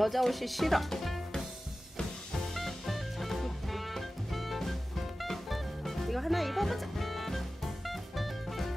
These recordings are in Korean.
여자 옷이 싫어. 이거 하나 입어보자.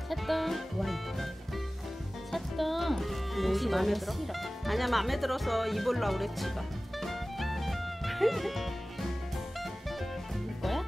샀던 와, 샀던 옷이 마음에 들어? 싫어. 아니야 마음에 들어서 입으려고 그랬지가. 입을 거야?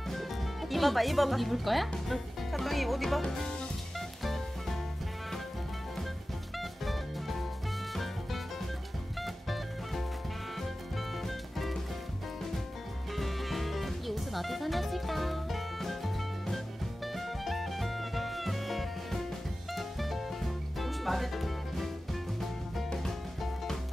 입어봐, 입어봐. 옷 입을 거야? 응. 사동이 옷 입어. 어디서 났을까? 옷이 마음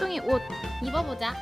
사똥이 옷 입어보자.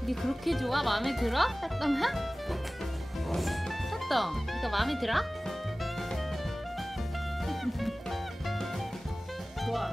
우리 그렇게 좋아? 마음에 들어? 사똥아? 사똥 이거 마음에 들어? 좋아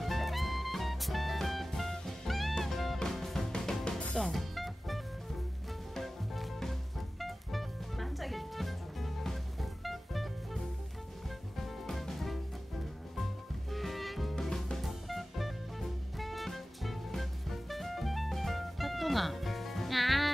사똥아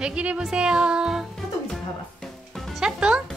얘기를 해보세요 사동이 좀 봐봐. 샤똥?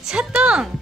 샤똥!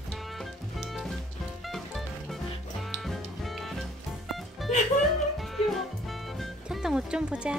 샤똥 옷 좀 보자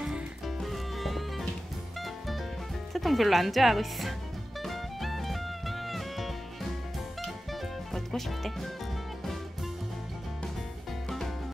샤똥 별로 안 좋아하고 있어 벗고 싶대